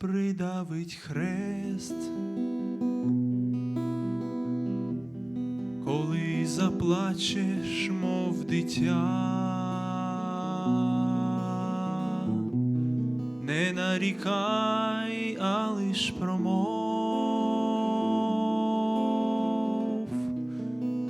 придавить хрест, коли заплачеш, мов дитя, не нарікай, а лиш промов,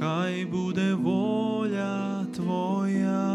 хай буде воля твоя.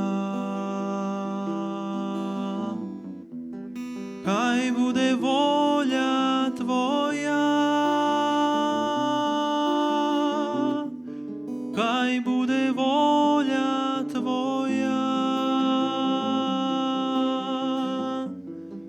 Хай буде воля воля твоя,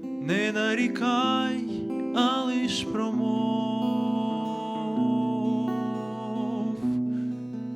не нарікай, а лиш промов,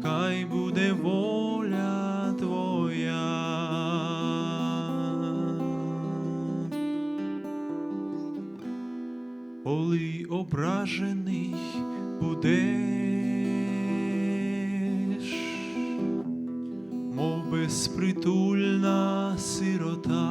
хай буде воля твоя. коли ображений будеш, безпритульна сирота,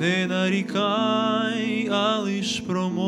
не нарікай, а лиш промов,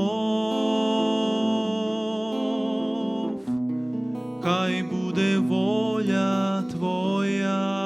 хай буде воля твоя.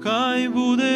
Хай буде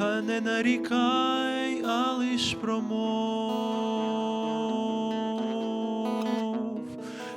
а не нарікай, а лиш промов,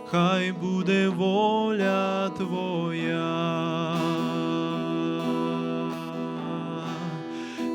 хай буде воля твоя.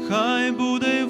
Хай буде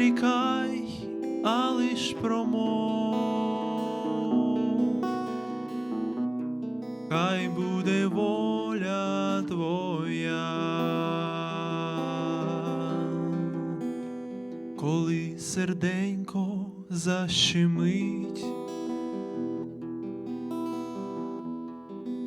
нарікай, а лиш промов, хай буде воля твоя. Коли серденько защемить,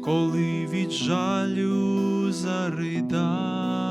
коли від жалю зарида,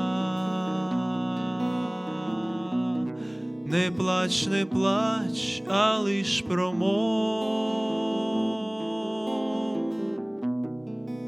не плач, не плач, а лиш промов,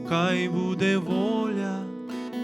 хай буде воля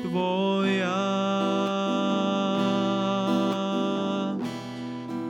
твоя.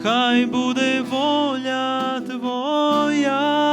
Хай буде воля твоя,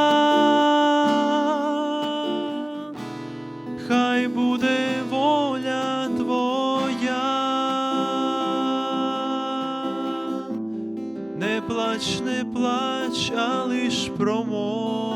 плач, не плач, а лиш промов,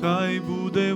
хай буде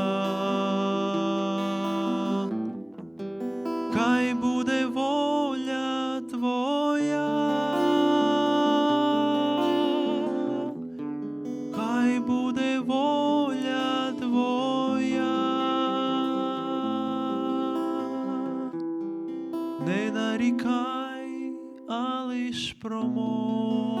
не нарікай, а лиш промов,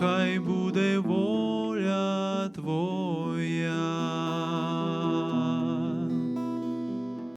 хай буде воля твоя.